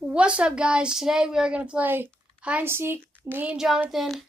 What's up, guys? Today we are going to play hide and seek, me and Jonathan.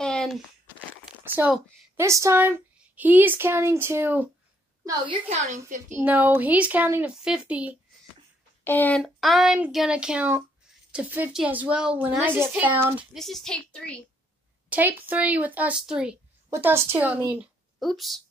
And so this time he's counting to, No, you're counting 50. no, he's counting to 50. And I'm going to count to 50 as well when I get tape- found. This is tape three. Tape three with us three. With us two, I mean. Oops.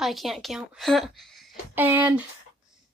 I can't count. and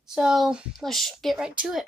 so let's get right to it.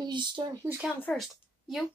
Who's start, who's counting first? You?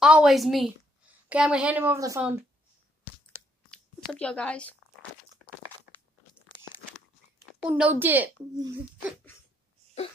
Always me. Okay, I'm gonna hand him over the phone. What's up, y'all guys? Oh, no dip. Go!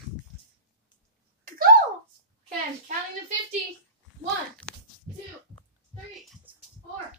Okay, I'm counting to 50. One, two, three, four,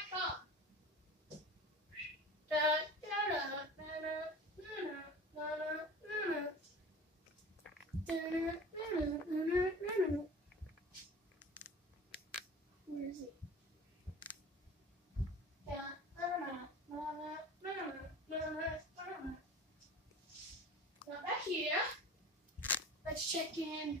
in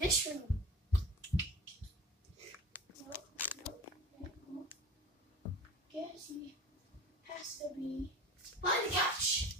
this room. He has to be the couch.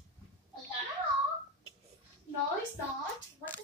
No, he's not. What the?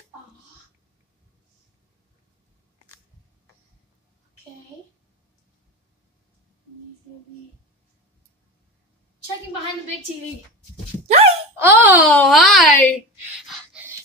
Okay. He's gonna be checking behind the big TV. Hi! Oh, hi.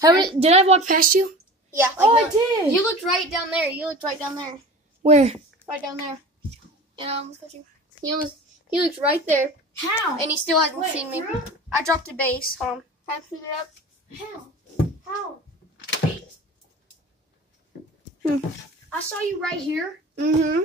Have I- did I walk past you? Yeah. Like Oh, I did. You looked right down there. You looked right down there. Where? Right down there. And I almost got you. He almost. He looked right there, How? and he still hasn't Wait, seen me. through? I dropped a base. Hold on. Can I pick it up? How? How? Hmm. I saw you right here. Mm-hmm.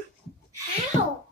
How?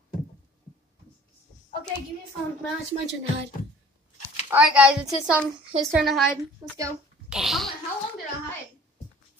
Okay, give me a phone. Now it's my turn to hide. All right, guys. It's his time. His turn to hide. Let's go. How, how long did I hide?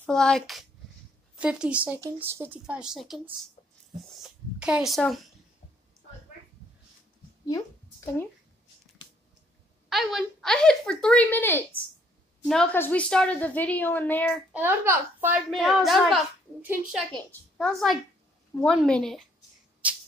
For like 50 seconds, 55 seconds. Okay, so oh, you come here. I won. I hid for three minutes. No, because we started the video in there. And that was about five minutes. That was That was, like- about ten seconds. That was like one minute.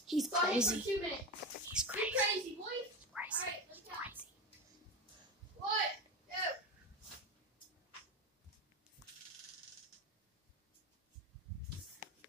He's So I hid for crazy. two minutes. He's crazy. crazy, boy. All right, let's go. What?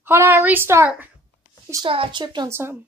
Hold on, restart. Restart. I tripped on something.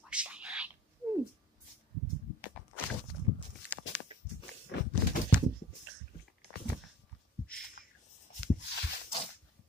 Where should I hide? Hmm.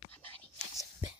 I'm hiding next to the bed.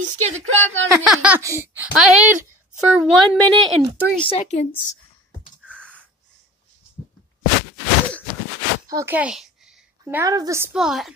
You scared the crap out of me. I hid for one minute and three seconds. Okay, I'm out of the spot.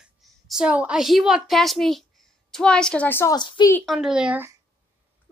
So I, he walked past me twice because I saw his feet under there.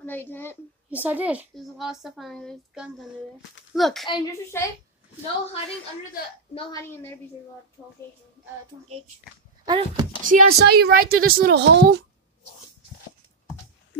no, you didn't. Yes, I did. There's a lot of stuff under there. There's guns under there. Look, And just to say, no hiding under the, no hiding in there because there's a lot of 12 gauge, uh, 12 gauge. I don't, see, I saw you right through this little hole.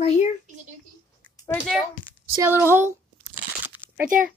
Right here, right there. See that little hole? Right there.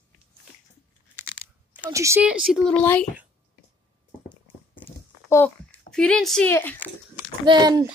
Don't you see it? See the little light? Well, if you didn't see it, then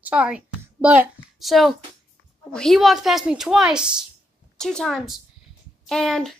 sorry. But so he walked past me twice, two times, and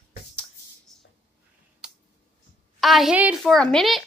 I hid for a minute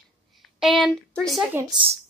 and three seconds.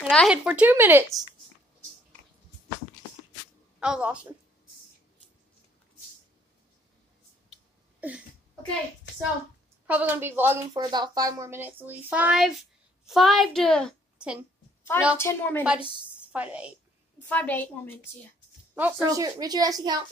And I hid for two minutes. That was awesome. Okay, so Probably gonna be vlogging for about five more minutes at least. five, five to Ten. five No, to ten more Five to, minutes. five to eight. Five to eight more minutes. Yeah. Oh, So- Richard, Richard has to count.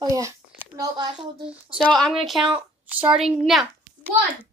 Oh yeah. Nope, I have to hold this. So I'm gonna count starting now. One,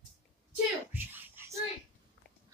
two, three,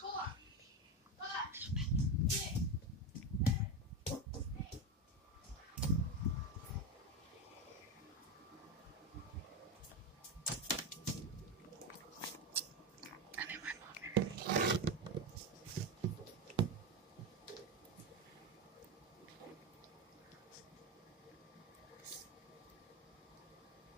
four, five,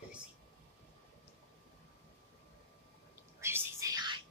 six, Lucy, say hi.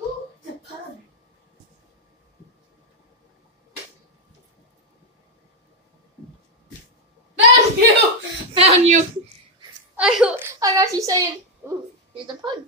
Ooh, it's a pug. Found you! Found you! I, I got you saying, ooh, here's a pug.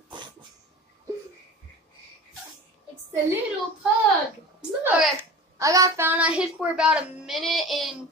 It's the little pug. Look. Okay, I got found. I hid for about a minute and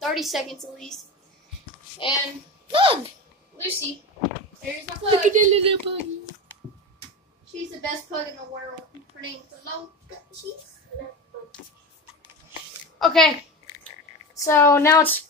30 seconds at least. And Pug. Lucy, there's my Look pug. at the little puggy. She's the best pug in the world. Her name's Lo. She's Okay. So now it's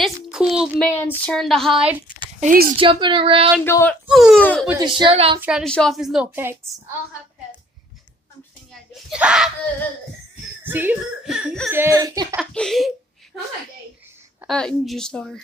this cool man's turn to hide. And he's jumping around going Ooh, with his shirt off trying to show off his little pecs. I don't have pets. I'm just saying I do. See? How am I gay? uh, you just are.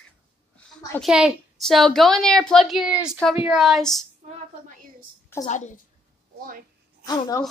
Okay, so go in there, plug your ears, cover your eyes. Why do I plug my ears? Because I did. Why? I don't know.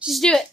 Just do it.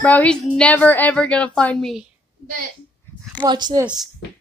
Bro, he's never ever gonna find me. Bet. Watch this. Richard!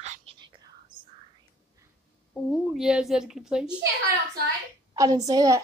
I'm gonna go outside. Ooh, yeah, is that a good place? You can't hide outside. I didn't say that.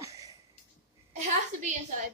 It has to be inside.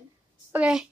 Okay.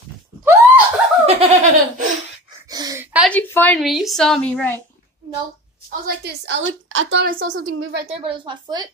How'd you find me? You saw me, right? No. I was like this. I looked. I thought I saw something move right there, but it was my foot.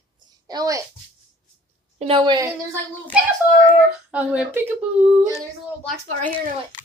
And I went. You know And then there's like a little black spot. I went peekaboo. Yeah, there's a little black spot right here, and I went.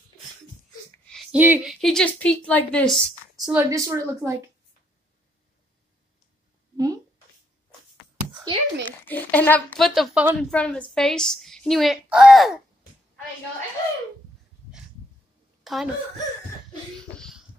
He he just peeked like this So look, this is what it looked like. Hmm? Scared me. And I put the phone in front of his face, and he went, Ugh! I know. kind of.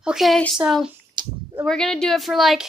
Okay, so we're gonna do it for like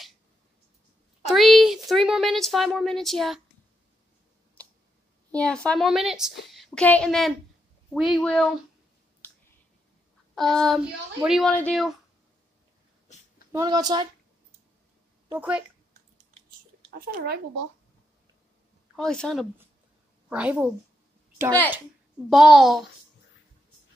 three, three more minutes, five more minutes, yeah. Yeah, five more minutes. Okay, and then we will. Um, what do you want to do? You want to go outside? Real quick. I found a rival ball. Oh, I found a rival dart Bet. Ball.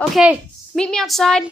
Okay, meet me outside.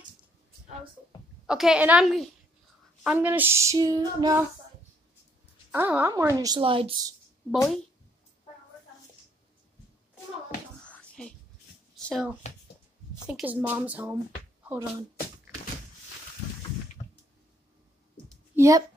Okay, and I'm, I'm gonna shoot. No, oh, I'm wearing your slides, boy. Okay, so I think his mom's home. Hold on. Yep,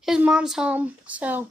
his mom's home. So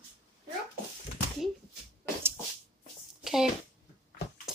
okay,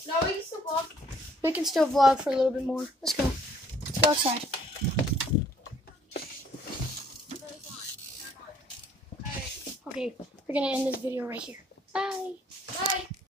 No, we can still we can still vlog for a little bit more. Let's go. Let's go outside. Okay, we're gonna end this video right here. Bye.